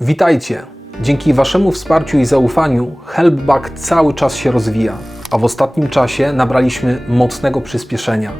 Witajcie! Dzięki Waszemu wsparciu i zaufaniu Helpback cały czas się rozwija, a w ostatnim czasie nabraliśmy mocnego przyspieszenia.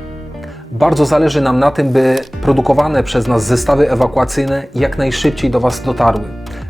Bardzo zależy nam na tym, by produkowane przez nas zestawy ewakuacyjne jak najszybciej do Was dotarły.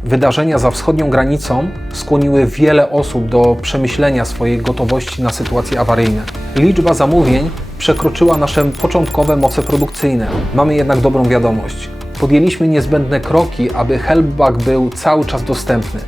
Wydarzenia za wschodnią granicą skłoniły wiele osób do przemyślenia swojej gotowości na sytuacje awaryjne. Liczba zamówień przekroczyła nasze początkowe moce produkcyjne. Mamy jednak dobrą wiadomość. Podjęliśmy niezbędne kroki, aby Helpback był cały czas dostępny.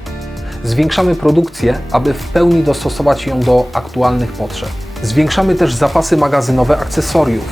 Zwiększamy produkcję, aby w pełni dostosować ją do aktualnych potrzeb. Zwiększamy też zapasy magazynowe akcesoriów.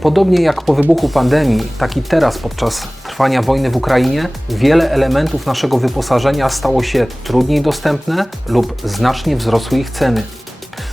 Podobnie jak po wybuchu pandemii, tak i teraz podczas trwania wojny w Ukrainie, wiele elementów naszego wyposażenia stało się trudniej dostępne lub znacznie wzrosły ich ceny.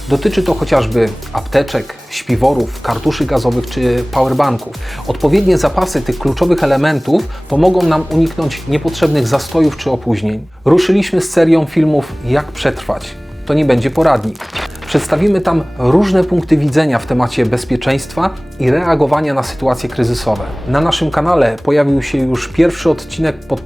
Dotyczy to chociażby apteczek, śpiworów, kartuszy gazowych czy powerbanków. Odpowiednie zapasy tych kluczowych elementów pomogą nam uniknąć niepotrzebnych zastojów czy opóźnień. Ruszyliśmy z serią filmów Jak przetrwać. To nie będzie poradnik. Przedstawimy tam różne punkty widzenia w temacie bezpieczeństwa i reagowania na sytuacje kryzysowe. Na naszym kanale pojawił się już pierwszy odcinek pod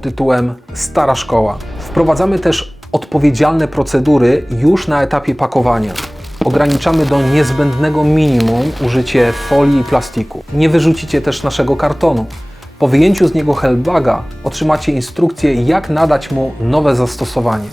tytułem Stara Szkoła. Wprowadzamy też odpowiedzialne procedury już na etapie pakowania. Ograniczamy do niezbędnego minimum użycie folii i plastiku. Nie wyrzucicie też naszego kartonu. Po wyjęciu z niego helbaga otrzymacie instrukcję, jak nadać mu nowe zastosowanie.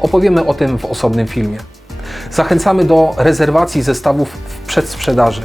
Opowiemy o tym w osobnym filmie. Zachęcamy do rezerwacji zestawów w przedsprzedaży.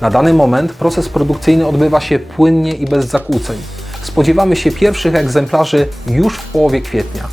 Na dany moment proces produkcyjny odbywa się płynnie i bez zakłóceń. Spodziewamy się pierwszych egzemplarzy już w połowie kwietnia.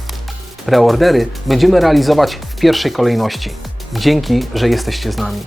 Preordery będziemy realizować w pierwszej kolejności. Dzięki, że jesteście z nami.